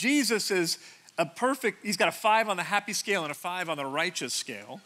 Jesus is a perfect, he's got a five on the happy scale and a five on the righteous scale.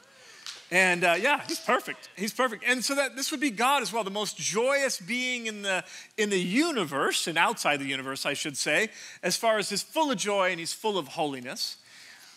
And uh, yeah, he's perfect. He's perfect. And so that this would be God as well, the most joyous being in the in the universe and outside the universe, I should say, as far as he's full of joy and he's full of holiness.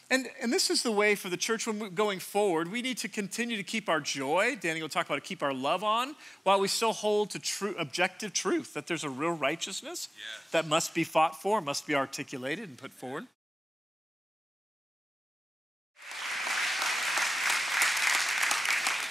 And, and this is the way for the church when going forward. We need to continue to keep our joy. Danny will talk about to keep our love on while we still hold to true objective truth that there's a real righteousness that must be fought for, must be articulated and put forward.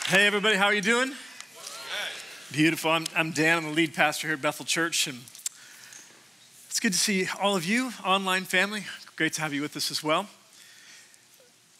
Hey, everybody, how are you doing? Beautiful. I'm, I'm Dann. I'm the lead pastor here at Bethel Church, and it's good to see all of you, online family. Great to have you with us as well.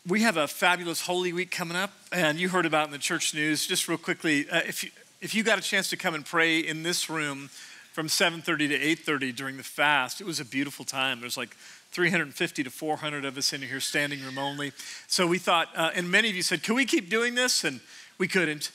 We have a fabulous Holy Week coming up, and you heard about in the church news. Just real quickly, uh, if you, if you got a chance to come and pray in this room from 7:30 to 8:30 during the fast, it was a beautiful time. There's like 350 to 400 of us in here standing room only. So we thought, uh, and many of you said, "Can we keep doing this?" And we couldn't,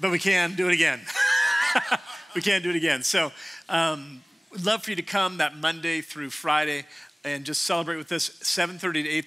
but we can do it again. we can do it again. So, um, love for you to come that Monday through Friday and just celebrate with us. 7.30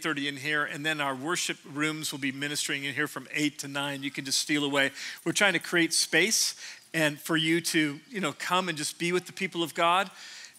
to 8.30 in here and then our worship rooms will be ministering in here from 8 to 9 you can just steal away. We're trying to create space and for you to you know come and just be with the people of god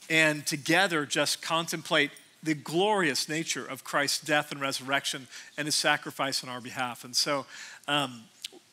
and together just contemplate the glorious nature of christ's death and resurrection and his sacrifice on our behalf. And so um,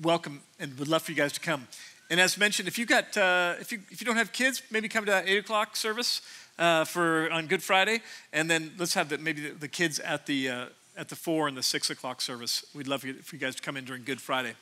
welcome and would love for you guys to come. And as mentioned, if you got uh, if you if you don't have kids, maybe come to that eight o'clock service uh, for on Good Friday, and then let's have the, maybe the, the kids at the uh, at the four and the six o'clock service. We'd love for you, guys to come in during Good Friday.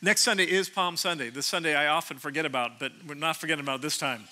Next Sunday is Palm Sunday. This Sunday I often forget about, but we're not forgetting about this time.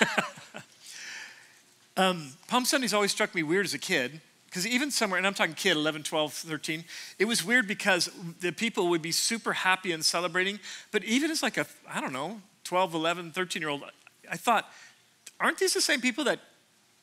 um, Palm Sunday's always struck me weird as a kid because even somewhere, and I'm talking kid, 11, 12, 13, it was weird because the people would be super happy and celebrating. But even as like a, I don't know, 12, 11, 13 year old, I thought, aren't these the same people that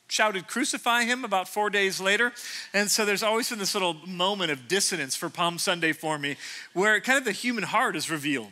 shouted, crucify him about four days later? And so there's always been this little moment of dissonance for Palm Sunday for me where kind of the human heart is revealed.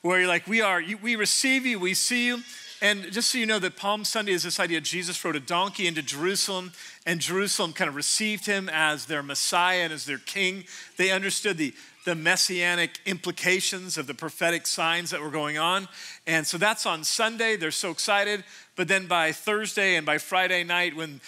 Where you're like, we are, we receive you, we see you, and just so you know that Palm Sunday is this idea Jesus rode a donkey into Jerusalem, and Jerusalem kind of received him as their Messiah and as their king. They understood the, the messianic implications of the prophetic signs that were going on. And so that's on Sunday. They're so excited. But then by Thursday and by Friday night, when,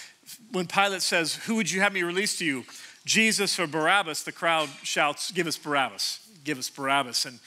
when Pilate says, Who would you have me release to you? Jesus or Barabbas, the crowd shouts, Give us Barabbas, give us Barabbas. And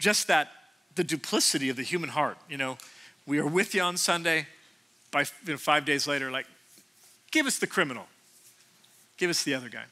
just that, the duplicity of the human heart, you know we are with you on Sunday. By you know, five days later, like, give us the criminal, give us the other guy.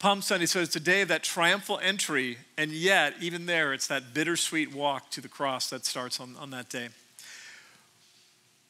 Palm Sunday, so it's a day of that triumphal entry, and yet, even there, it's that bittersweet walk to the cross that starts on, on that day.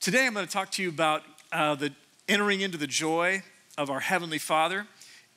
Today, I'm going to talk to you about uh, the entering into the joy of our Heavenly Father.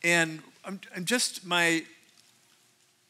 And I'm, I'm just, my,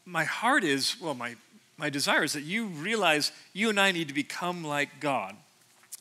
my heart is, well, my, my desire is that you realize you and I need to become like God.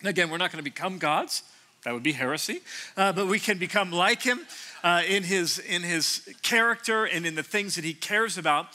And again, we're not going to become gods. That would be heresy. Uh, but we can become like him uh, in, his, in his character and in the things that he cares about.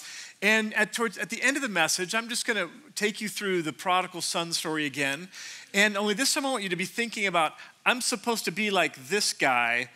And at, towards, at the end of the message, I'm just going to take you through the prodigal son story again. And only this time, I want you to be thinking about I'm supposed to be like this guy,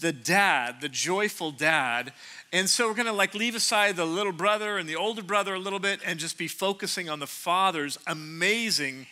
the dad, the joyful dad. And so we're going to like leave aside the little brother and the older brother a little bit and just be focusing on the father's amazing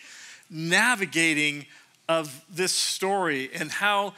navigating of this story and how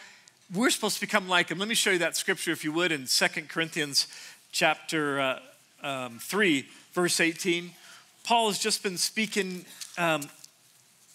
we're supposed to become like him. Let me show you that scripture, if you would, in Second Corinthians chapter uh, um, 3, verse 18. Paul has just been speaking um,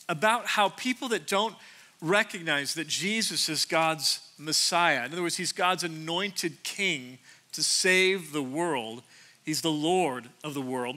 about how people that don't recognize that Jesus is God's Messiah, in other words, he's God's anointed king, to save the world. He's the Lord of the world.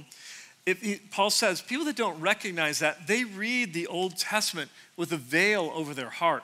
He, Paul says people that don't recognize that, they read the Old Testament with a veil over their heart.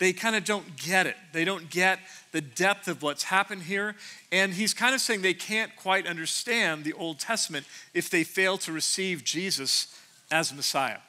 They kind of don't get it. They don't get the depth of what's happened here. And he's kind of saying they can't quite understand the Old Testament if they fail to receive Jesus as Messiah.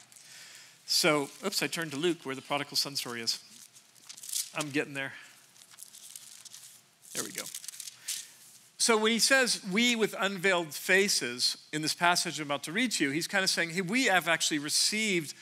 So, oops, I turned to Luke where the prodigal son story is. I'm getting there. There we go. So when he says we with unveiled faces in this passage I'm about to read to you, he's kind of saying, hey, we have actually received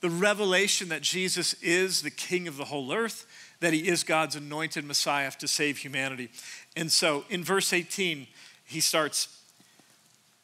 the revelation that Jesus is the king of the whole earth, that he is God's anointed Messiah to save humanity. And so in verse 18, he starts,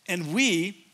and we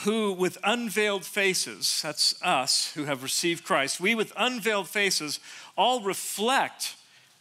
who with unveiled faces, that's us who have received Christ, we with unveiled faces all reflect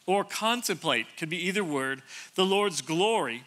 or contemplate, could be either word, the Lord's glory,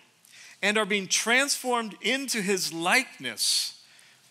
and are being transformed into his likeness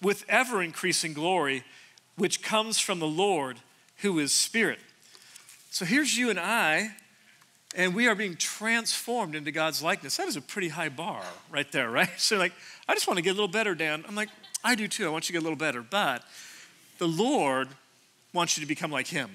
with ever increasing glory, which comes from the Lord who is Spirit. So here's you and I, and we are being transformed into God's likeness. That is a pretty high bar right there, right? So, like, I just want to get a little better, Dann. I'm like, I do too. I want you to get a little better. But the Lord wants you to become like Him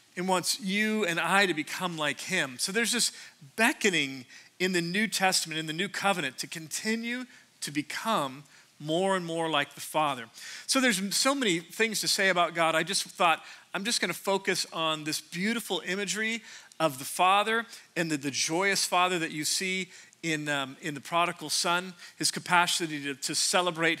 and wants you and I to become like Him. So there's this beckoning in the New Testament, in the New Covenant, to continue to become more and more like the Father. So there's so many things to say about God. I just thought I'm just going to focus on this beautiful imagery of the Father and the, the joyous Father that you see in, um, in the prodigal son, his capacity to, to celebrate,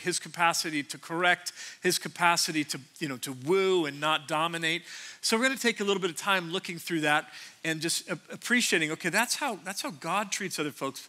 his capacity to correct, his capacity to, you know, to woo and not dominate. So we're going to take a little bit of time looking through that and just appreciating, okay, that's how, that's how God treats other folks.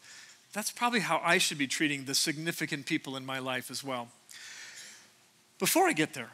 That's probably how I should be treating the significant people in my life as well. Before I get there,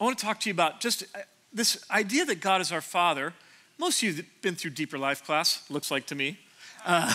I want to talk to you about just uh, this idea that God is our Father. Most of you have been through deeper life class, looks like to me. Uh,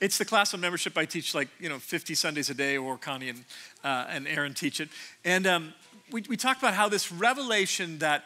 it's the class of membership I teach like, you know, 50 Sundays a day, or Connie and, uh, and Aaron teach it. And um, we, we talked about how this revelation that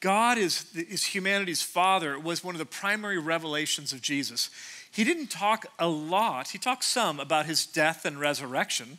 God is, is humanity's father was one of the primary revelations of Jesus. He didn't talk a lot, he talked some about his death and resurrection.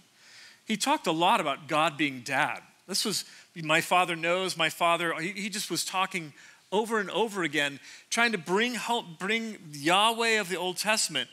He talked a lot about God being dad. This was, my father knows, my father, he, he just was talking over and over again, trying to bring, home, bring Yahweh of the Old Testament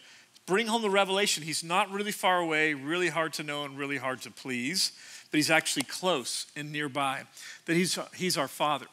bring home the revelation. He's not really far away, really hard to know, and really hard to please, but he's actually close and nearby, that he's, he's our Father.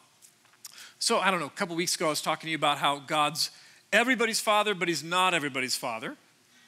So, I don't know, a couple weeks ago, I was talking to you about how God's everybody's Father, but he's not everybody's Father,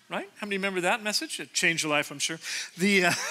right? How many remember that message? It changed your life, I'm sure. The. Uh,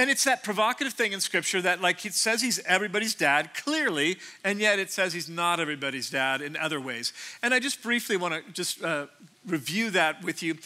And it's that provocative thing in scripture that, like, it says he's everybody's dad, clearly, and yet it says he's not everybody's dad in other ways. And I just briefly want to just uh, review that with you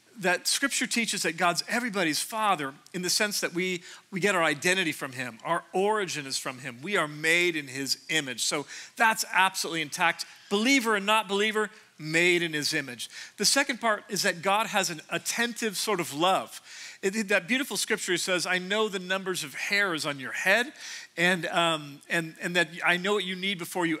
that scripture teaches that God's everybody's father in the sense that we, we get our identity from him. Our origin is from him. We are made in his image. So that's absolutely intact. Believer and not believer, made in his image. The second part is that God has an attentive sort of love. It, that beautiful scripture says, I know the numbers of hairs on your head, and, um, and, and that I know what you need before you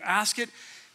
ask it.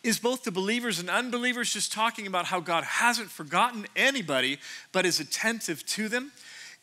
Is both the believers and unbelievers just talking about how God hasn't forgotten anybody, but is attentive to them?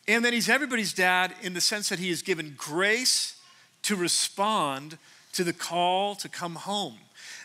And then he's everybody's dad in the sense that he is given grace to respond to the call to come home.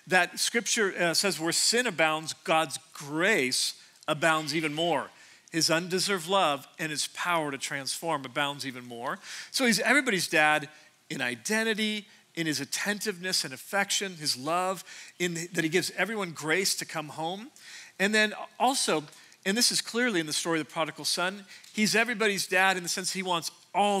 That scripture uh, says, where sin abounds, God's grace abounds even more. His undeserved love and his power to transform abounds even more. So he's everybody's dad in identity, in his attentiveness and affection, his love, in the, that he gives everyone grace to come home. And then also, and this is clearly in the story of the prodigal son, he's everybody's dad in the sense he wants all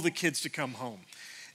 the kids to come home.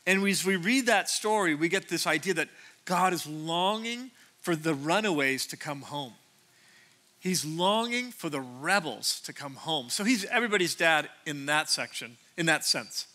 And as we read that story, we get this idea that God is longing for the runaways to come home. He's longing for the rebels to come home. So he's everybody's dad in that section, in that sense.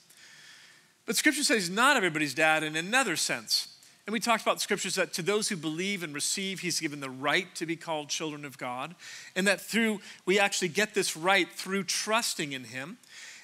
But scripture says not everybody's dad in another sense. And we talked about scriptures that to those who believe and receive, he's given the right to be called children of God. And that through, we actually get this right through trusting in him.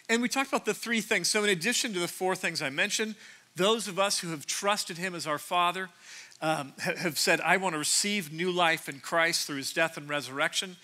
And we talked about the three things. So, in addition to the four things I mentioned, those of us who have trusted him as our Father, um, have said, I want to receive new life in Christ through his death and resurrection,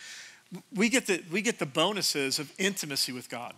we get, the, we get the bonuses of intimacy with God.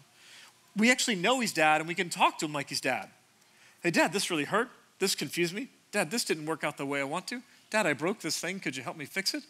We actually know he's dad and we can talk to him like he's dad. Hey, dad, this really hurt. This confused me. Dad, this didn't work out the way I want to. Dad, I broke this thing. Could you help me fix it?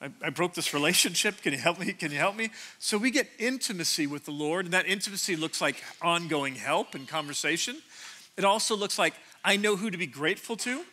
I, I, broke this relationship. Can you help me? Can you help me? So we get intimacy with the Lord, and that intimacy looks like ongoing help and conversation. It also looks like I know who to be grateful to.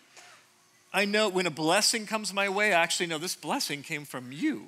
I know when a blessing comes my way, I actually know this blessing came from you.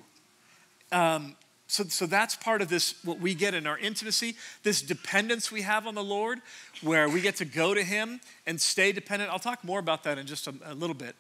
Um, so, so that's part of this, what we get in our intimacy, this dependence we have on the Lord, where we get to go to Him and stay dependent. I'll talk more about that in just a, a little bit.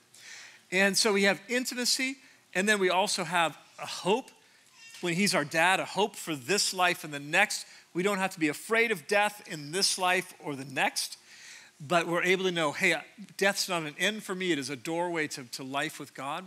And so we have intimacy, And then we also have a hope when He's our dad, a hope for this life and the next. We don't have to be afraid of death in this life or the next, but we're able to know hey, death's not an end for me, it is a doorway to, to life with God.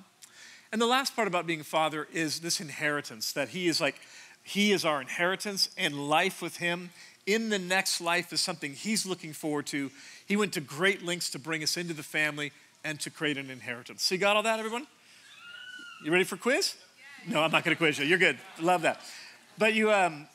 And the last part about being a father is this inheritance that He is like, He is our inheritance, and life with Him in the next life is something He's looking forward to. He went to great lengths to bring us into the family and to create an inheritance. So, you got all that, everyone? You ready for quiz? No, I'm not going to quiz you. You're good. Love that. But you, um,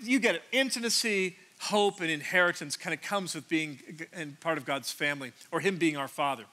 you get it. Intimacy, hope, and inheritance kind of comes with being and part of God's family or Him being our Father.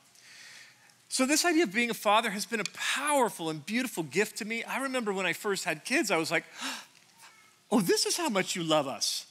So, this idea of being a father has been a powerful and beautiful gift to me. I remember when I first had kids, I was like, oh, this is how much you love us.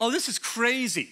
Oh, this is crazy.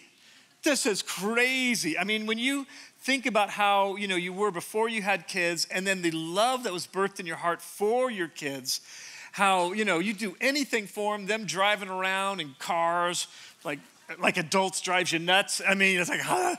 This is crazy. I mean, when you think about how you know you were before you had kids and then the love that was birthed in your heart for your kids how you know you do anything for them them driving around in cars like like adults drives you nuts i mean it's like huh?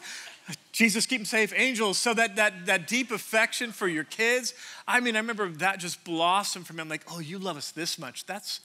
Jesus keep them safe angels so that that that deep affection for your kids i mean i remember that just blossomed from me i'm like oh you love us this much that's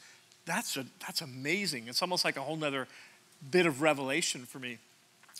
that's a, that's amazing it's almost like a whole nother bit of revelation for me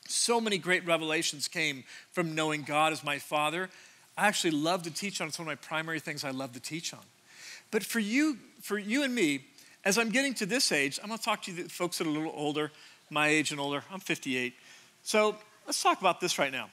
so many great revelations came from knowing God as my Father. I actually love to teach on. It's one of my primary things I love to teach on. But for you, for you and me, as I'm getting to this age, I'm going to talk to you folks that are a little older, my age and older. I'm 58. So let's talk about this right now.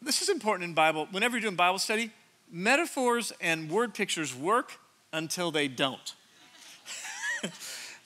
This is important in Bible. Whenever you're doing Bible study, metaphors and word pictures work until they don't.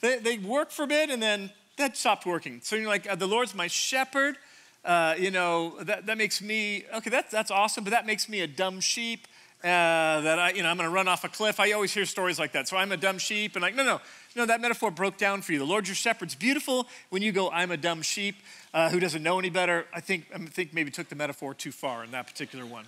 they, they work for a bit and then that stopped working. So you're like, uh, the Lord's my shepherd. Uh, you know, that, that makes me, okay, that, that's awesome, but that makes me a dumb sheep. Uh, that I, you know, I'm going to run off a cliff. I always hear stories like that. So I'm a dumb sheep, and like, no, no, no, that metaphor broke down for you. The Lord your shepherd's beautiful. When you go, I'm a dumb sheep uh, who doesn't know any better. I think, I think maybe took the metaphor too far in that particular one.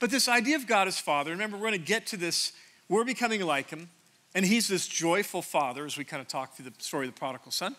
But this idea of God as Father. Remember, we're going to get to this. We're becoming like Him, and He's this joyful Father as we kind of talk through the story of the prodigal son.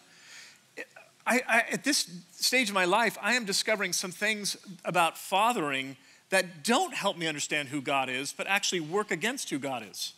I, I, at this stage of my life, I am discovering some things about fathering that don't help me understand who God is, but actually work against who God is.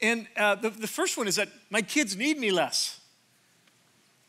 And uh, the, the first one is that my kids need me less.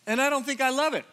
And I don't think I love it.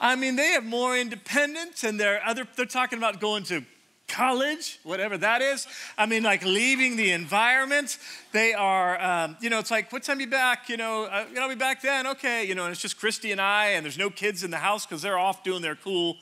I mean, they have more independence, and they're other. They're talking about going to college, whatever that is. I mean, like leaving the environment. They are, um, you know, it's like, what time you back? You know, uh, I'll be back then. Okay, you know, and it's just Christy and I, and there's no kids in the house because they're off doing their cool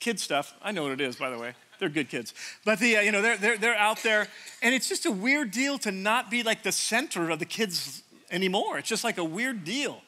kid stuff. I know what it is, by the way. They're good kids. But the, uh, you know, they're, they're, they're out there, and it's just a weird deal to not be like the center of the kids anymore. It's just like a weird deal.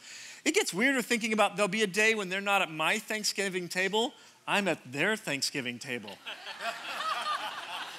It gets weirder thinking about there'll be a day when they're not at my Thanksgiving table, I'm at their Thanksgiving table.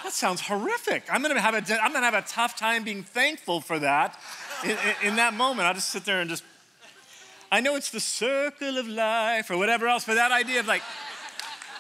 That sounds horrific. I'm gonna have a, I'm gonna have a tough time being thankful for that in, in, in that moment. I'll just sit there and just, I know it's the circle of life or whatever else, but that idea of like,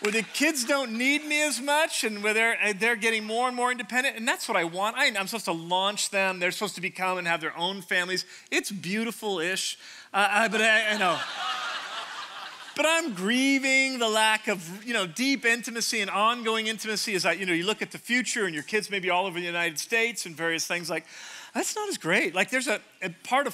where the kids don't need me as much and where they're, uh, they're getting more and more independent. And that's what I want. I, am supposed to launch them. They're supposed to become and have their own families. It's beautiful ish. Uh, but I, I know but I'm grieving the lack of, you know, deep intimacy and ongoing intimacy as I, you know, you look at the future and your kids maybe all over the United States and various things like, that's not as great. Like there's a, a part of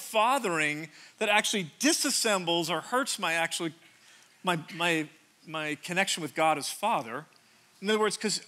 fathering that actually disassembles or hurts my actually, my, my, my connection with God as Father. In other words, because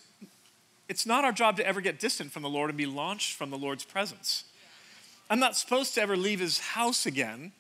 it's not our job to ever get distant from the Lord and be launched from the Lord's presence. I'm not supposed to ever leave his house again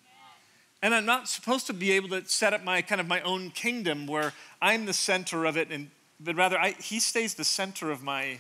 and I'm not supposed to be able to set up my kind of my own kingdom where I'm the center of it, and, but rather I, he stays the center of my,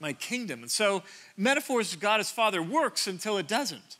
my kingdom. And so metaphors of God as Father works until it doesn't.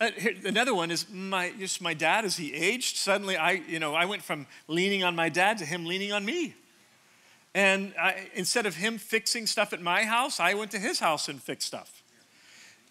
Uh, another one is my, just my dad as he aged. Suddenly, I, you know, I went from leaning on my dad to him leaning on me. And I, instead of him fixing stuff at my house, I went to his house and fixed stuff.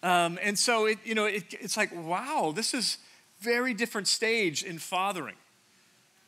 Um, and so, it, you know, it, it's like, wow, this is very different stage in fathering,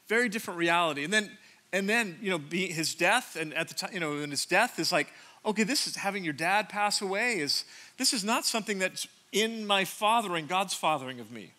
very different reality. And then, and then, you know, be, his death, and at the time, you know, and his death is like, okay, this is having your dad pass away is this is not something that's in my fathering, God's fathering of me.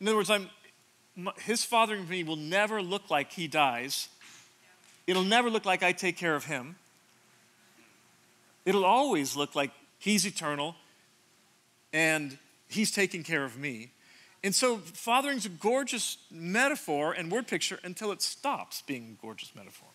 In other words, I'm his fathering of me will never look like he dies It'll never look like I take care of him. It'll always look like he's eternal and he's taking care of me. And so, fathering's a gorgeous metaphor and word picture until it stops being a gorgeous metaphor.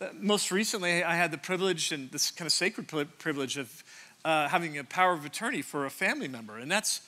Uh, most recently, I had the privilege and this kind of sacred privilege of uh, having a power of attorney for a family member. And that's,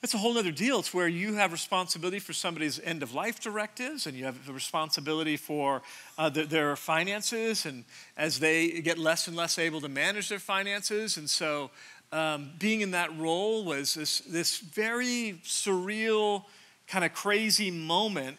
that's a whole other deal. It's where you have responsibility for somebody's end of life directives, and you have the responsibility for uh, the, their finances, and as they get less and less able to manage their finances. And so, um, being in that role was this, this very surreal, kind of crazy moment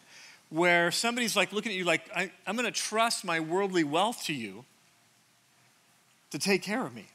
where somebody's like looking at you like, I, I'm going to trust my worldly wealth to you to take care of me.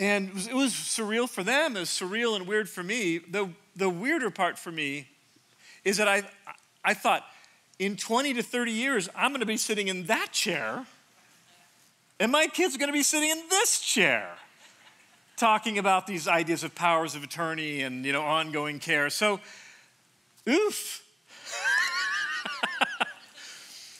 And it was, surreal for them, it was surreal and weird for me. The, the weirder part for me is that I, I thought, in 20 to 30 years, I'm going to be sitting in that chair, and my kids are going to be sitting in this chair, talking about these ideas of powers of attorney and you know ongoing care. So, oof.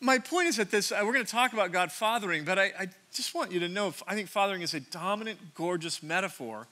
My point is that this, uh, we're going to talk about God fathering, but I, I just want you to know I think fathering is a dominant, gorgeous metaphor.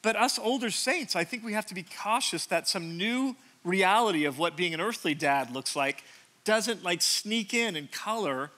But us older saints, I think we have to be cautious that some new reality of what being an earthly dad looks like doesn't like sneak in and color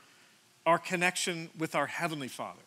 our connection with our heavenly father.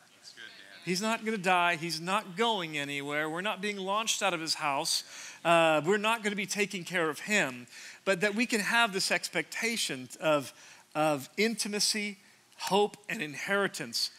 He's not going to die. He's not going anywhere. We're not being launched out of his house. Uh, we're not going to be taking care of him. But that we can have this expectation of, of intimacy, hope, and inheritance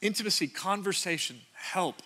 intimacy, conversation, help,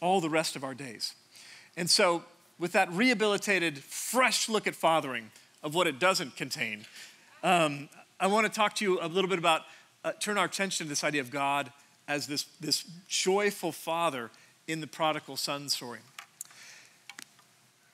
all the rest of our days. And so, with that rehabilitated, fresh look at fathering of what it doesn't contain, um, I want to talk to you a little bit about, uh, turn our attention to this idea of God as this, this joyful father in the prodigal son story.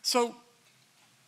So,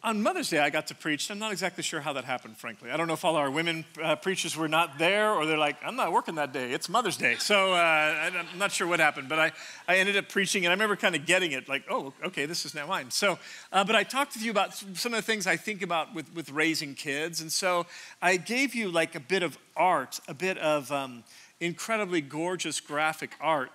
on Mother's Day, I got to preach. I'm not exactly sure how that happened, frankly. I don't know if all our women uh, preachers were not there or they're like, I'm not working that day. It's Mother's Day. So uh, I'm not sure what happened, but I, I ended up preaching and I remember kind of getting it like, oh, okay, this is now mine. So, uh, but I talked with you about some of the things I think about with, with raising kids. And so I gave you like a bit of art, a bit of um, incredibly gorgeous graphic art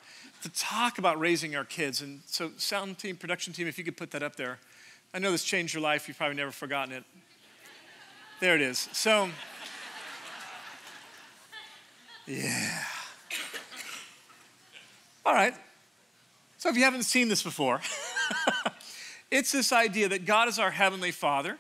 to talk about raising our kids. And so, sound team, production team, if you could put that up there. I know this changed your life. You've probably never forgotten it. There it is. So, yeah. All right. So, if you haven't seen this before, it's this idea that God is our heavenly Father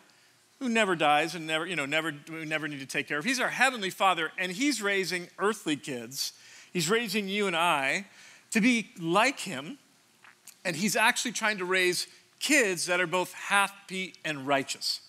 who never dies and never, you know, never, we never need to take care of. He's our heavenly Father, and He's raising earthly kids. He's raising you and I to be like Him, and He's actually trying to raise kids that are both happy and righteous.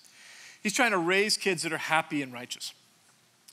He's trying to raise kids that are happy and righteous.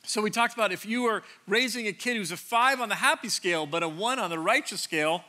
So we talked about if you were raising a kid who's a five on the happy scale, but a one on the righteous scale,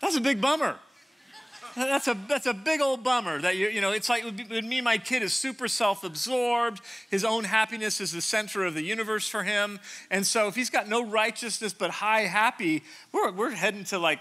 that's a big bummer. That's a, that's a big old bummer that you, you know, it's like with me, my kid is super self absorbed. His own happiness is the center of the universe for him. And so if he's got no righteousness but high happy, we're, we're heading to like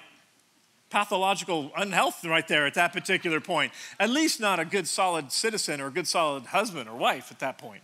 pathological unhealth right there at that particular point. At least not a good solid citizen or a good solid husband or wife at that point.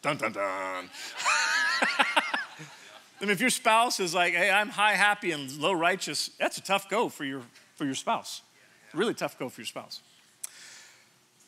Dun dun dun. I mean, if your spouse is like, hey, I'm high happy and low righteous, that's a tough go for your, for your spouse. Really tough go for your spouse.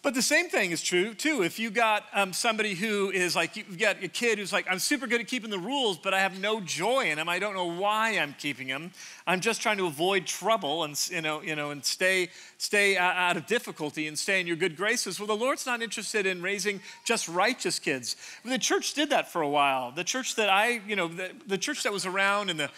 But the same thing is true too. If you got um, somebody who is like, you've got a kid who's like, I'm super good at keeping the rules, but I have no joy in them. I don't know why I'm keeping them. I'm just trying to avoid trouble and you know, you know, and stay stay out of difficulty and stay in your good graces. Well, the Lord's not interested in raising just righteous kids. The church did that for a while. The church that I, you know, the, the church that was around in the,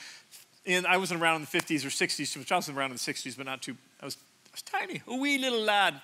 in I wasn't around in the 50s or 60s, which I was around in the 60s, but not too. I was, I was tiny, a wee little lad.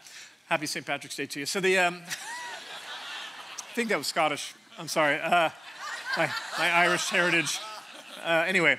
Happy St. Patrick's Day to you. So the, um, I think that was Scottish. I'm sorry. Uh, my, my, Irish heritage. Uh, anyway,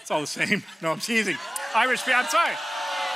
it's all the same. No, I'm teasing. Irish, I'm sorry.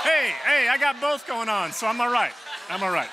Hey, hey, I got both going on, so I'm all right. I'm all right.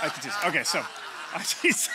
I can tease. Okay, so I tease.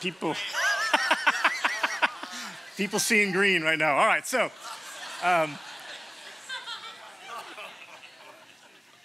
people, people seeing green right now. All right, so. Um,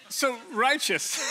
so righteous.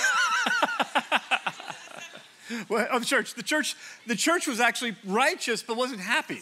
well, of the church. The church, the church was actually righteous but wasn't happy.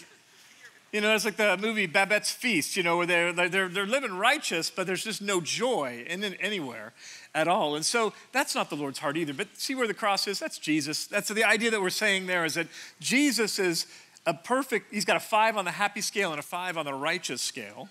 You know, it's like the movie Babette's Feast, you know, where they're, they're, they're living righteous, but there's just no joy in, in anywhere at all. And so that's not the Lord's heart either. But see where the cross is? That's Jesus. That's the idea that we're saying there is that Jesus is a perfect, he's got a five on the happy scale and a five on the righteous scale.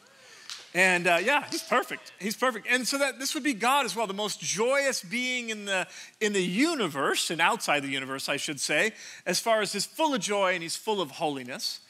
And uh, yeah, he's perfect. He's perfect. And so that this would be God as well, the most joyous being in the in the universe and outside the universe, I should say, as far as he's full of joy and he's full of holiness.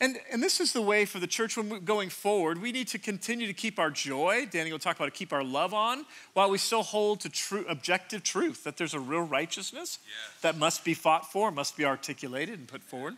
And, and this is the way for the church when going forward. We need to continue to keep our joy. Danny will talk about it, keep our love on, while we still hold to true, objective truth that there's a real righteousness that must be fought for, must be articulated and put forward.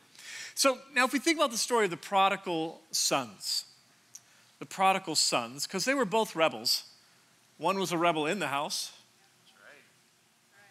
So now, if we think about the story of the prodigal sons, the prodigal sons, because they were both rebels. One was a rebel in the house,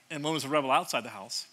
and one was a rebel outside the house.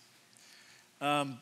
Um,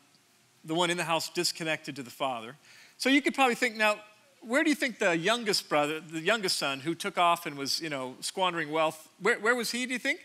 the one in the house disconnected to the father. So you could probably think now, where do you think the youngest brother, the youngest son, who took off and was, you know, squandering wealth, where, where was he, do you think?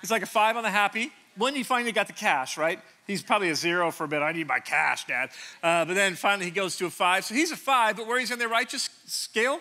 He's like a five on the happy. When he finally got the cash, right? He's probably a zero for a bit. I need my cash, Dad. Uh, but then finally he goes to a five. So he's a five, but where he's in the righteous scale,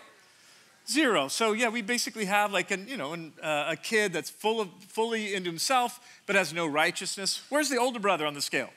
zero. So yeah, we basically have like an, you know, an, uh, a kid that's full of, fully into himself, but has no righteousness. Where's the older brother on the scale?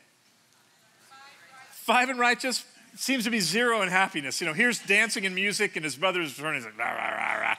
Five and righteous, seems to be zero in happiness. You know, here's dancing and music, and his brother's turning like, rah, rah,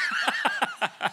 rah, rah.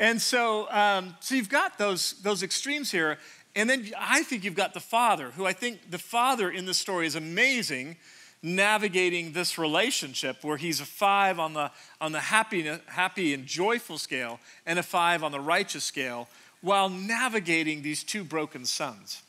And so, um, so you've got those, those extremes here. And then I think you've got the father, who I think the father in the story is amazing navigating this relationship where he's a five on the, on the happy, happy and joyful scale and a five on the righteous scale while navigating these two broken sons.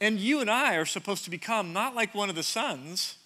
And you and I are supposed to become not like one of the sons,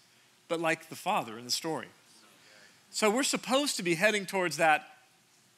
but like the father in the story. So we're supposed to be heading towards that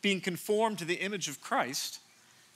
being conformed to the image of Christ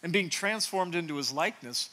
and being transformed into his likeness,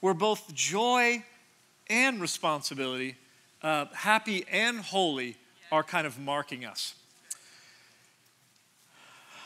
where both joy and responsibility, uh, happy and holy, are kind of marking us.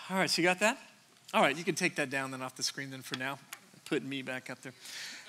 All right, so you got that? All right, you can take that down then off the screen then for now. Put me back up there.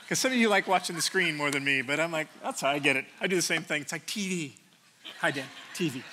Because some of you like watching the screen more than me, but I'm like, that's how I get it. I do the same thing. It's like TV. Hi, Dann. TV.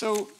So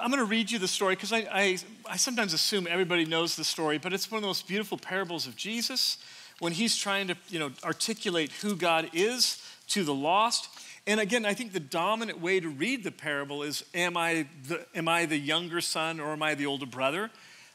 I'm going to read you the story because I, I, I, sometimes assume everybody knows the story, but it's one of the most beautiful parables of Jesus when he's trying to you know, articulate who God is to the lost and again, I think the dominant way to read the parable is am I the, am I the younger son or am I the older brother?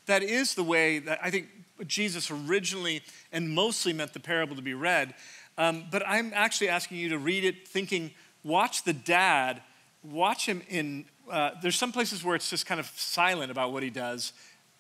That is the way that I think Jesus originally and mostly meant the parable to be read. Um, but I'm actually asking you to read it thinking, watch the dad, watch him in. Uh, there's some places where it's just kind of silent about what he does,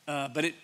uh, but, it,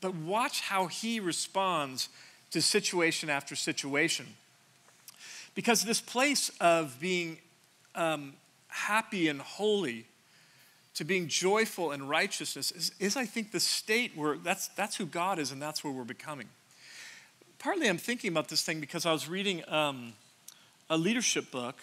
but watch how he responds to situation after situation. Because this place of being um, happy and holy to being joyful and righteousness is, is, I think, the state where that's, that's who God is and that's where we're becoming. Partly I'm thinking about this thing because I was reading um, a leadership book,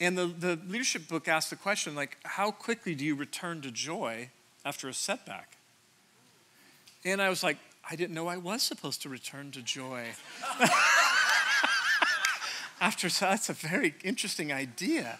and the, the leadership book asked the question, like, how quickly do you return to joy after a setback? And I was like, I didn't know I was supposed to return to joy. after that's a very interesting idea.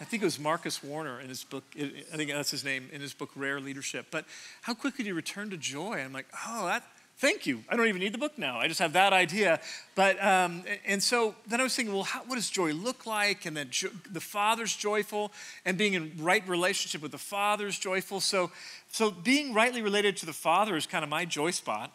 I think it was Marcus Warner in his book, I think that's his name, in his book, Rare Leadership. But how quickly do you return to joy? I'm like, oh, that, thank you. I don't even need the book now. I just have that idea. But, um, and so then I was thinking, well, how, what does joy look like? And then jo- the Father's joyful, and being in right relationship with the Father's joyful. So, so being rightly related to the Father is kind of my joy spot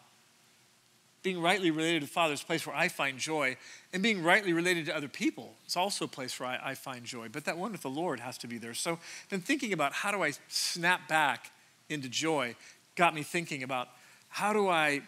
being rightly related to the Father is a place where I find joy, and being rightly related to other people is also a place where I, I, find joy. But that one with the Lord has to be there. So then thinking about how do I snap back into joy got me thinking about how do I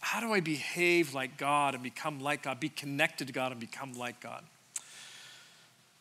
how do I behave like God and become like God, be connected to God and become like God.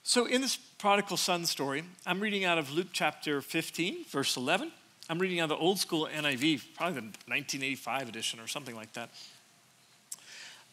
So in this prodigal son story, I'm reading out of Luke chapter 15, verse 11. I'm reading out of the old school NIV, probably the 1985 edition or something like that.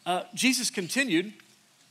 Uh, Jesus continued,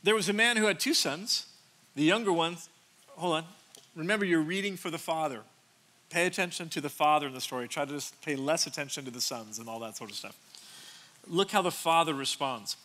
There was a man who had two sons. The younger one hold on. Remember, you're reading for the father. Pay attention to the father in the story. Try to just pay less attention to the sons and all that sort of stuff. Look how the father responds.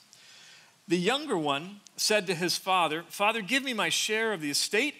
The younger one said to his father, Father, give me my share of the estate.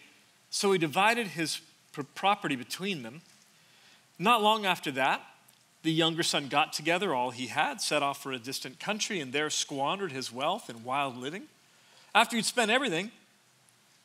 So he divided his property between them. Not long after that, the younger son got together all he had, set off for a distant country, and there squandered his wealth in wild living. After he'd spent everything,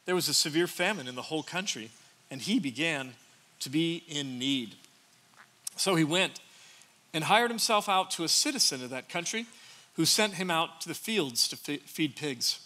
there was a severe famine in the whole country, and he began to be in need. So he went and hired himself out to a citizen of that country who sent him out to the fields to feed pigs.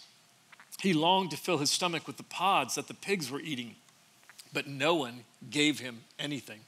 He longed to fill his stomach with the pods that the pigs were eating, but no one gave him anything.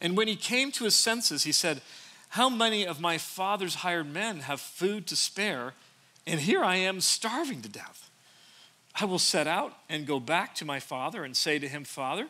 And when he came to his senses, he said, How many of my father's hired men have food to spare, and here I am starving to death? I will set out and go back to my father and say to him, Father,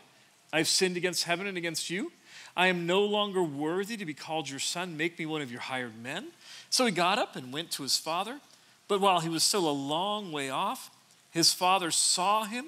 I've sinned against heaven and against you. I am no longer worthy to be called your son. Make me one of your hired men. So he got up and went to his father. But while he was still a long way off, his father saw him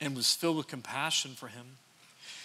and was filled with compassion for him.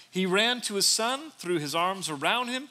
He ran to his son, threw his arms around him,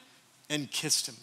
and kissed him.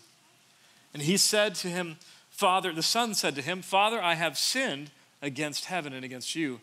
And he said to him, Father, the son said to him, Father, I have sinned against heaven and against you.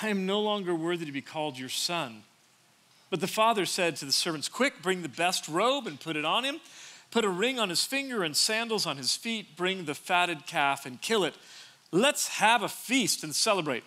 I am no longer worthy to be called your son. But the father said to the servants, Quick, bring the best robe and put it on him. Put a ring on his finger and sandals on his feet. Bring the fatted calf and kill it. Let's have a feast and celebrate.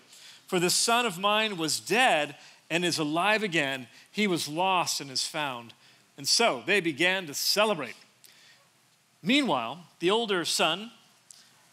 For the son of mine was dead and is alive again. He was lost and is found. And so they began to celebrate. Meanwhile, the older son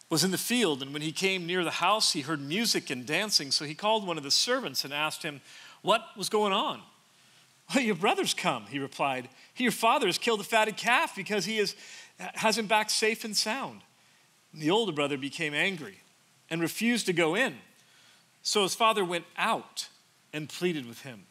was in the field, and when he came near the house, he heard music and dancing. So he called one of the servants and asked him, What was going on? Well, your brother's come, he replied. Your father has killed the fatted calf because he is, has him back safe and sound. And the older brother became angry and refused to go in. So his father went out and pleaded with him.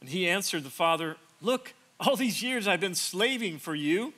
And he answered the father, Look, all these years I've been slaving for you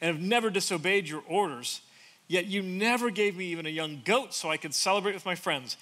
and have never disobeyed your orders. Yet you never gave me even a young goat so I could celebrate with my friends.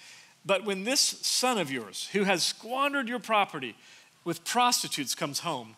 But when this son of yours, who has squandered your property with prostitutes, comes home,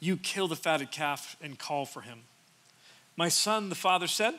you kill the fatted calf and call for him. My son, the father said,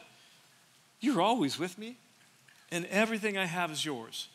You're always with me, and everything I have is yours.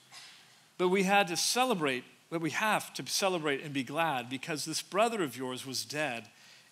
But we had to celebrate but we have to celebrate and be glad because this brother of yours was dead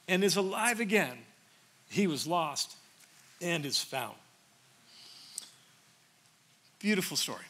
and is alive again. He was lost and is found. Beautiful story.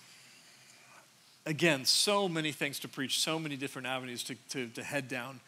Again, so many things to preach, so many different avenues to, to, to head down.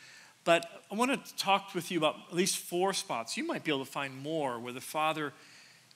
But I want to talk with you about at least four spots. You might be able to find more where the father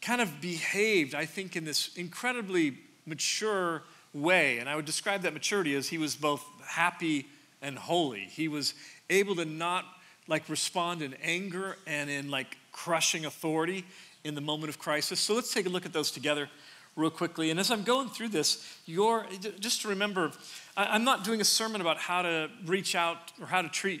kind of behaved, I think, in this incredibly mature way. And I would describe that maturity as he was both happy and holy. He was able to not like respond in anger and in like crushing authority in the moment of crisis. So let's take a look at those together real quickly. And as I'm going through this, you're just to remember, I'm not doing a sermon about how to reach out or how to treat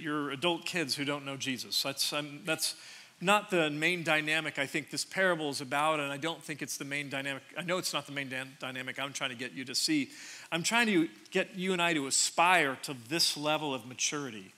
your adult kids who don't know Jesus. That's, I'm, that's not the main dynamic I think this parable is about, and I don't think it's the main dynamic. I know it's not the main dynamic I'm trying to get you to see. I'm trying to get you and I to aspire to this level of maturity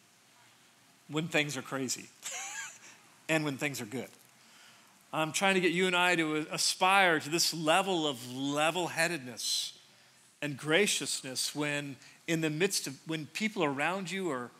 when things are crazy and when things are good. I'm trying to get you and I to aspire to this level of level headedness and graciousness when, in the midst of, when people around you are,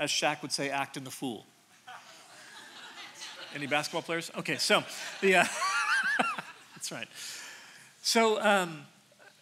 as Shaq would say, acting the fool. Any basketball players? Okay, so the uh, that's right. So um,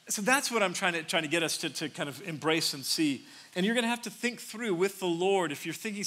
so that's what I'm trying to trying to get us to, to kind of embrace and see. And you're going to have to think through with the Lord if you're thinking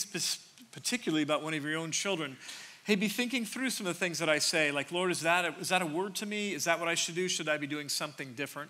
particularly about one of your own children. Hey, be thinking through some of the things that I say. Like, Lord, is that a, is that a word to me? Is that what I should do? Should I be doing something different?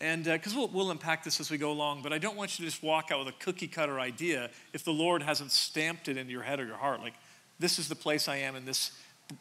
And because uh, we'll, we'll unpack this as we go along, but I don't want you to just walk out with a cookie cutter idea if the Lord hasn't stamped it into your head or your heart. Like, this is the place I am in this,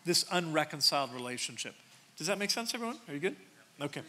this unreconciled relationship. Does that make sense, everyone? Are you good? Okay.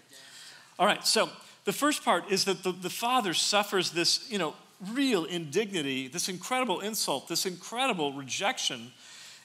All right, so the first part is that the, the father suffers this, you know, real indignity, this incredible insult, this incredible rejection,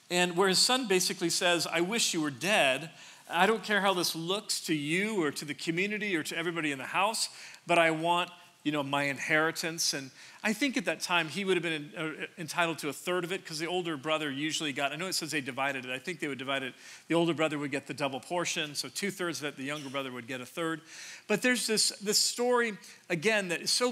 and where his son basically says, I wish you were dead. I don't care how this looks to you or to the community or to everybody in the house, but I want you know, my inheritance. And I think at that time he would have been uh, entitled to a third of it because the older brother usually got, I know it says they divided it. I think they would divide it. The older brother would get the double portion, so two thirds of it, the younger brother would get a third. But there's this, this story, again, that is so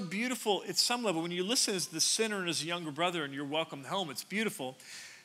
beautiful at some level. When you listen as the sinner and a younger brother and you're welcomed home, it's beautiful.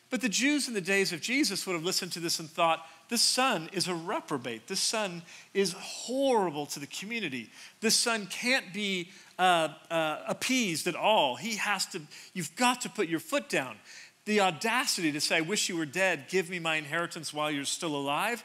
But the Jews in the days of Jesus would have listened to this and thought, this son is a reprobate. This son is horrible to the community. This son can't be uh, uh, appeased at all. He has to, you've got to put your foot down. The audacity to say, I wish you were dead, give me my inheritance while you're still alive,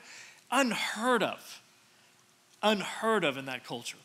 unheard of. Unheard of in that culture.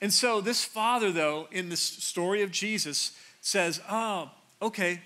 And so, this father, though, in this story of Jesus, says, Oh, okay,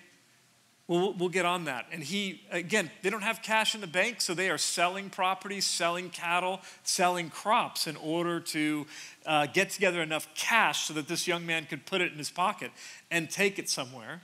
well, we'll get on that. And he, again, they don't have cash in the bank, so they are selling properties, selling cattle, selling crops in order to uh, get together enough cash so that this young man could put it in his pocket and take it somewhere.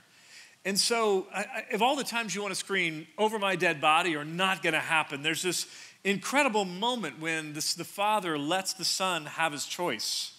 And so, I, if all the times you want to scream over my dead body are not going to happen, there's this incredible moment when this, the father lets the son have his choice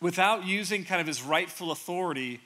without using kind of his rightful authority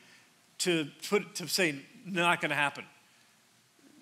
to put to say not going to happen.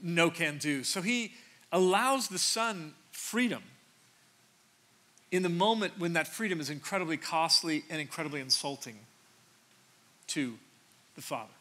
No can do. So he allows the son freedom in the moment when that freedom is incredibly costly and incredibly insulting to the father.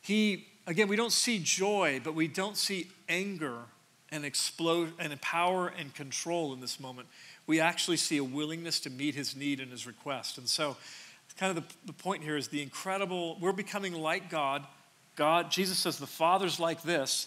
He, again, we don't see joy, but we don't see anger and explode and power and control in this moment. We actually see a willingness to meet his need and his request. And so, kind of the, the point here is the incredible, we're becoming like God God, Jesus says the Father's like this,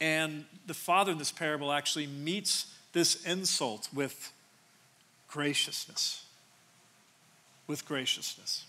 and the Father in this parable actually meets this insult with graciousness. With graciousness.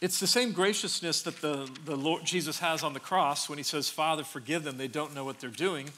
It's the same graciousness that the, the Lord Jesus has on the cross when he says, Father, forgive them, they don't know what they're doing.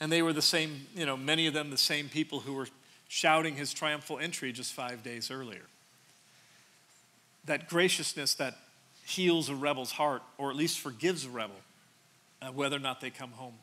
And they were the same, you know, many of them the same people who were shouting his triumphal entry just five days earlier. That graciousness, that heals a rebel's heart, or at least forgives a rebel, uh, whether or not they come home.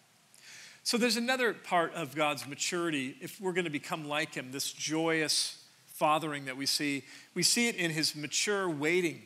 So there's another part of God's maturity. If we're going to become like Him, this joyous fathering that we see, we see it in His mature waiting,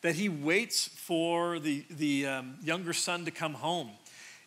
that He waits for the, the um, younger son to come home.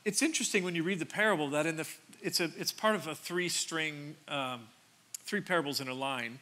It's interesting when you read the parable that in the, it's, a, it's part of a three string, um, three parables in a line.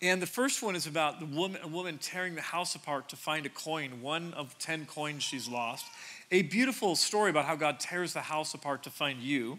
And the first one is about the woman, a woman tearing the house apart to find a coin, one of 10 coins she's lost. A beautiful story about how God tears the house apart to find you.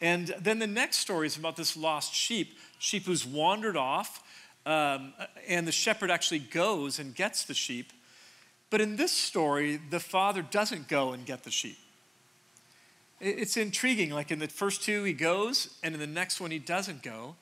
And then the next story is about this lost sheep, sheep who's wandered off, um, and the shepherd actually goes and gets the sheep. But in this story, the father doesn't go and get the sheep. It's intriguing. Like in the first two, he goes, and in the next one, he doesn't go.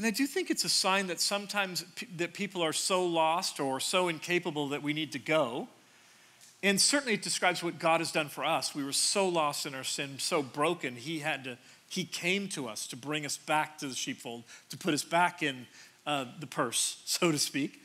And I do think it's a sign that sometimes p- that people are so lost or so incapable that we need to go. And certainly it describes what God has done for us. We were so lost in our sin, so broken, he had to he came to us to bring us back to the sheepfold, to put us back in uh, the purse, so to speak.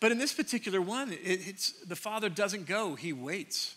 But in this particular one, it, it's the father doesn't go, he waits.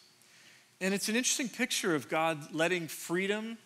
And it's an interesting picture of God letting freedom,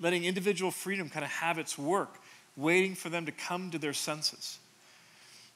letting individual freedom kind of have its work waiting for them to come to their senses.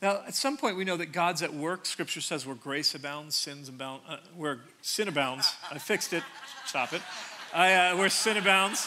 Now, at some point, we know that God's at work. Scripture says where grace abounds, sins abound, uh, where sin abounds. I fixed it. Stop it. I, uh, where sin abounds.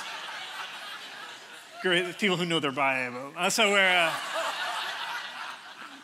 Great, people who know their Bible. Uh, so where, uh,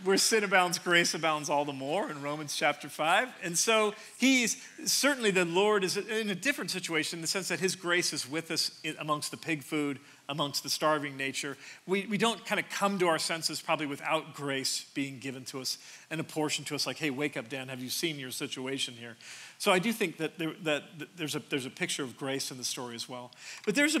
where sin abounds, grace abounds all the more in Romans chapter 5. And so he's certainly the Lord is in a different situation in the sense that his grace is with us amongst the pig food, amongst the starving nature. We, we don't kind of come to our senses probably without grace being given to us and a portion to us like, hey, wake up, Dann, have you seen your situation here? So I do think that, there, that, there's, a, there's a picture of grace in the story as well. But there's a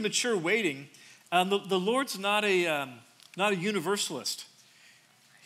mature waiting. Um, the, the, Lord's not a, um, not a universalist.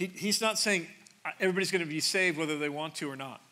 He, he's not saying everybody's going to be saved whether they want to or not.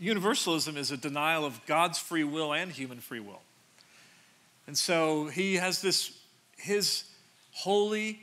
Universalism is a denial of God's free will and human free will. And so he has this, his holy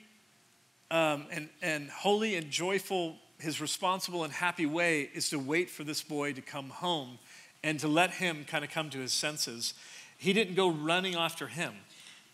um, and, and holy and joyful, his responsible and happy way is to wait for this boy to come home and to let him kind of come to his senses. He didn't go running after him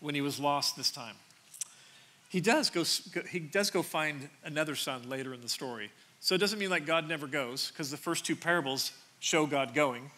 when he was lost this time. He does go, he does go find another son later in the story. So it doesn't mean like God never goes, because the first two parables show God going.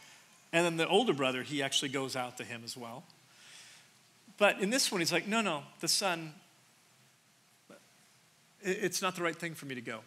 And then the older brother, he actually goes out to him as well. But in this one, he's like, no, no, the son, it's not the right thing for me to go.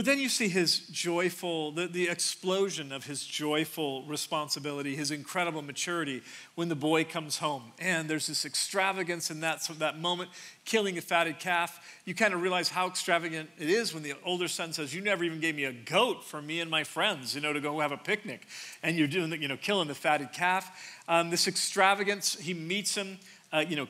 But then you see his joyful, the, the explosion of his joyful responsibility, his incredible maturity when the boy comes home. And there's this extravagance in that, so that moment, killing a fatted calf. You kind of realize how extravagant it is when the older son says, You never even gave me a goat for me and my friends, you know, to go have a picnic. And you're doing the, you know, killing the fatted calf. Um, this extravagance, he meets him. Uh, you know,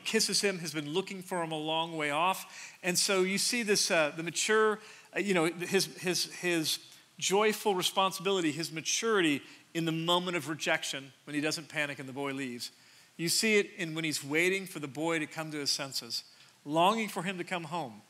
kisses him, has been looking for him a long way off. And so you see this, uh, the mature Uh, you know, his, his, his joyful responsibility, his maturity in the moment of rejection when he doesn't panic and the boy leaves. You see it in when he's waiting for the boy to come to his senses, longing for him to come home,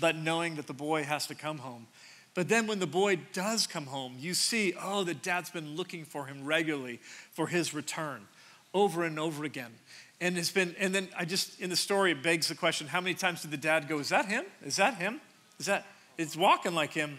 but knowing that the boy has to come home. But then when the boy does come home, you see, oh, the dad's been looking for him regularly for his return over and over again. And it's been, and then I just, in the story, it begs the question how many times did the dad go, Is that him? Is that him? Is that, it's walking like him.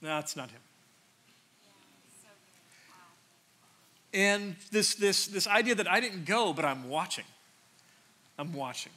No, it's not him. And this, this, this idea that I didn't go, but I'm watching. I'm watching.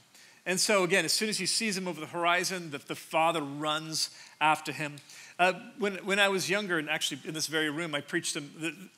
And so, again, as soon as he sees him over the horizon, the, the father runs after him. Uh, when, when I was younger, and actually in this very room, I preached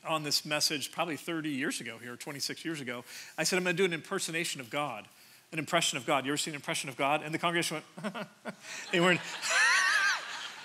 on this message probably 30 years ago here, 26 years ago. I said, I'm going to do an impersonation of God, an impression of God. You ever seen an impression of God? And the congregation went, they weren't.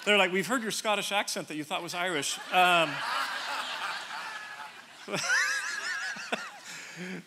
They're like, we've heard your Scottish accent that you thought was Irish. Um,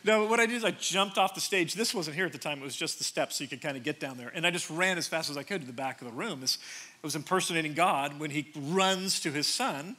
no, what I did is I jumped off the stage. This wasn't here at the time, it was just the steps so you could kind of get down there. And I just ran as fast as I could to the back of the room. It was impersonating God when he runs to his son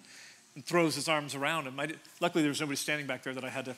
and throws his arms around him. Did, luckily, there was nobody standing back there that I had to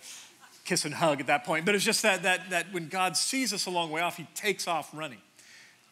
kiss and hug at that point. But it's just that, that, that when God sees us a long way off, he takes off running.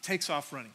Takes off running.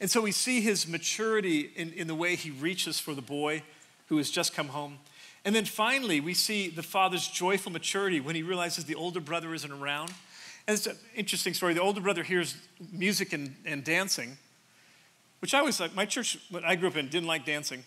And so we see his maturity in, in the way he reaches for the boy who has just come home. And then finally, we see the father's joyful maturity when he realizes the older brother isn't around. And it's an interesting story. The older brother hears music and, and dancing, which I was like, my church, when I grew up in, didn't like dancing.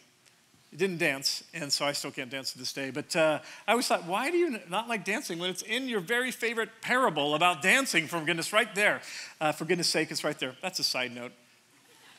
It didn't dance, and so I still can't dance to this day. But uh, I always thought, why do you not like dancing when it's in your very favorite parable about dancing, from goodness, right there? Uh, for goodness sake, it's right there. That's a side note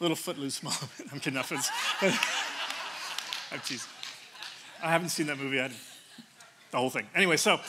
little footloose moment. I'm kidding. i'm geez. I haven't seen that movie. I the whole thing. Anyway, so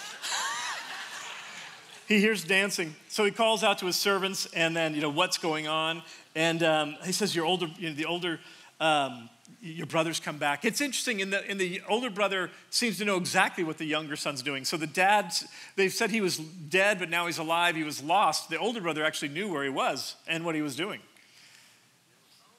he hears dancing. So he calls out to his servants, and then you know what's going on, and um, he says, "Your older, you know, the older." Um, your brothers come back. It's interesting, in the, in the older brother seems to know exactly what the younger son's doing. So the dad, they've said he was dead, but now he's alive, he was lost. The older brother actually knew where he was and what he was doing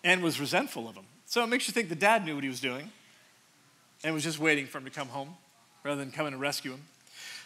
and was resentful of him. So it makes you think the dad knew what he was doing and was just waiting for him to come home rather than coming to rescue him.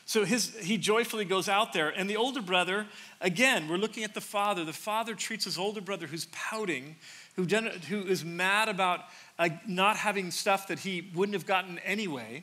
So his, he joyfully goes out there. And the older brother, again, we're looking at the father. The father treats his older brother who's pouting, who, who is mad about uh, not having stuff that he wouldn't have gotten anyway,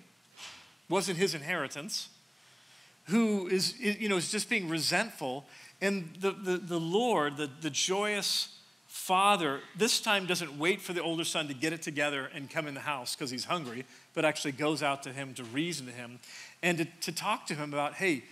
wasn't his inheritance, who is, you know, is just being resentful. And the, the, the Lord, the, the joyous, father this time doesn't wait for the older son to get it together and come in the house because he's hungry, but actually goes out to him to reason to him and to, to talk to him about, hey,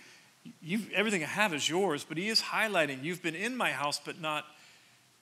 everything I have is yours, but he is highlighting, you've been in my house, but not,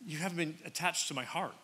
you haven't been attached to my heart.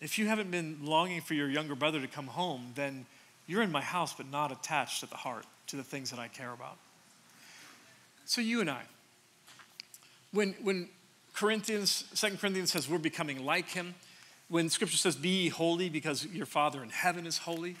If you haven't been longing for your younger brother to come home, then you're in my house, but not attached at the heart, to the things that I care about. So you and I, when, when Corinthians, Second Corinthians says we're becoming like him. When scripture says, be holy because your Father in heaven is holy.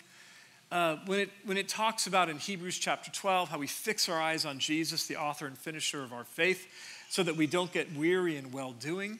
Uh, when, it, when it talks about in Hebrews chapter 12 how we fix our eyes on Jesus, the author and finisher of our faith, so that we don't get weary in well doing.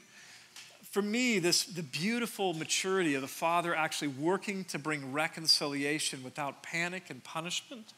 For me, this, the beautiful maturity of the Father actually working to bring reconciliation without panic and punishment,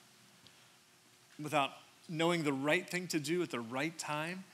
without knowing the right thing to do at the right time,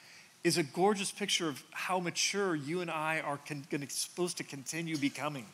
is a gorgeous picture of how mature you and I are con- supposed to continue becoming.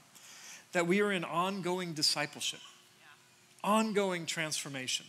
That we are in ongoing discipleship, yeah. ongoing transformation.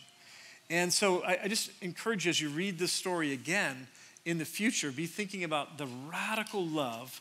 And so I, I just encourage you as you read this story again, in the future be thinking about the radical love,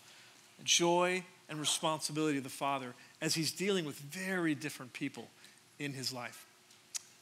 joy, and responsibility of the Father as he's dealing with very different people in his life.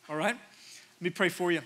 All right? Let me pray for you.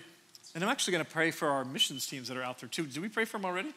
And I'm actually going to pray for our missions teams that are out there too. Did we pray for them already?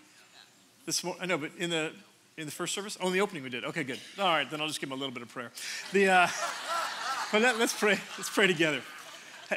This morning? I know, but in the in the first service? Oh, in the opening we did. Okay, good. All right, then I'll just give them a little bit of prayer. The, uh, but let, let's pray. Let's pray together.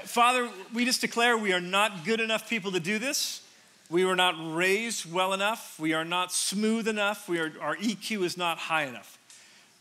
Father, we just declare we are not good enough people to do this. We were not raised well enough. We are not smooth enough. We are, our EQ is not high enough.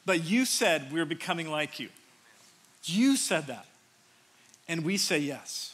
But you said we're becoming like you. You said that. And we say yes.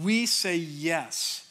We say yes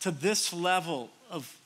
to this level of,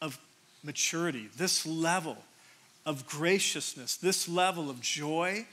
of maturity, this level of graciousness, this level of joy,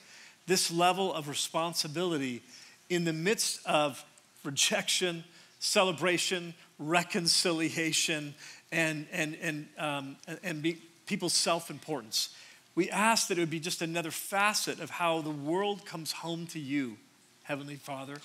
this level of responsibility in the midst of rejection, celebration, reconciliation, and, and, and, um, and be, people's self importance. We ask that it would be just another facet of how the world comes home to you, Heavenly Father,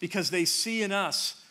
because they see in us,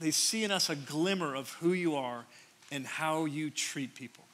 they see in us a glimmer of who you are and how you treat people.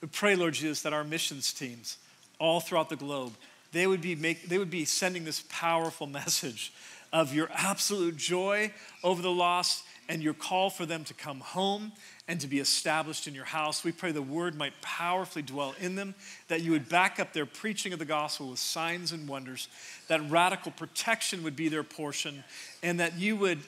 We pray, Lord Jesus, that our missions teams all throughout the globe, they would be, make, they would be sending this powerful message of your absolute joy over the lost and your call for them to come home and to be established in your house. We pray the word might powerfully dwell in them, that you would back up their preaching of the gospel with signs and wonders, that radical protection would be their portion, and that you would,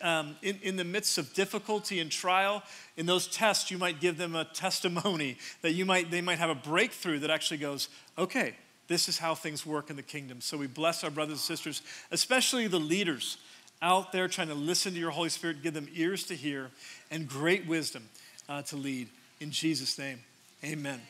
um, in, in the midst of difficulty and trial, in those tests, you might give them a testimony, that you might, they might have a breakthrough that actually goes, okay, this is how things work in the kingdom. So we bless our brothers and sisters, especially the leaders out there trying to listen to your Holy Spirit, give them ears to hear and great wisdom uh, to lead. In Jesus' name, amen.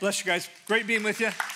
Bless you guys. Great being with you.